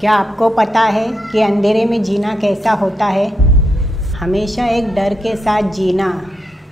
क्या आपको पता है कि अंधेरे में जीना कैसा होता है? हमेशा एक डर के साथ जीना।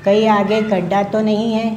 कहीं आगे गड्ढा तो नहीं है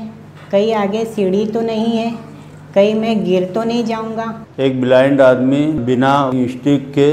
कहीं आगे सीढ़ी तो नहीं है कहीं मैं गिर तो नहीं जाऊँगा। एक ब्लाइंड आदमी बिना स्टिक के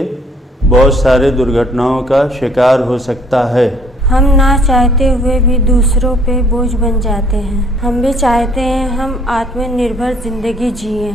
बहुत सारे दुर्घटनाओं का शिकार हो सकता है। हम ना चाहते हुए भी दूसरों पे बोझ बन जाते हैं। हम भी चाहते हैं हम आत्मनिर्भर ज़िंदगी जिए।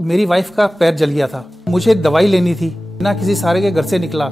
मेरी वाइफ का पैर जल गया था। मुझे दवाई लेनी थी। ना किसी सारे के घर से निकला।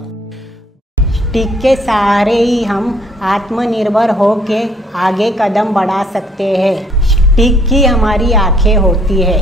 टिक के सहारे ही हम आत्मनिर्भर हो के आगे कदम बढ़ा सकते हैं। स्टिक की हमारी आँखें होती है।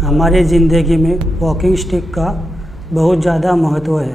हमारे ज़िंदगी में वॉकिंग स्टिक का बहुत ज़्यादा महत्व है।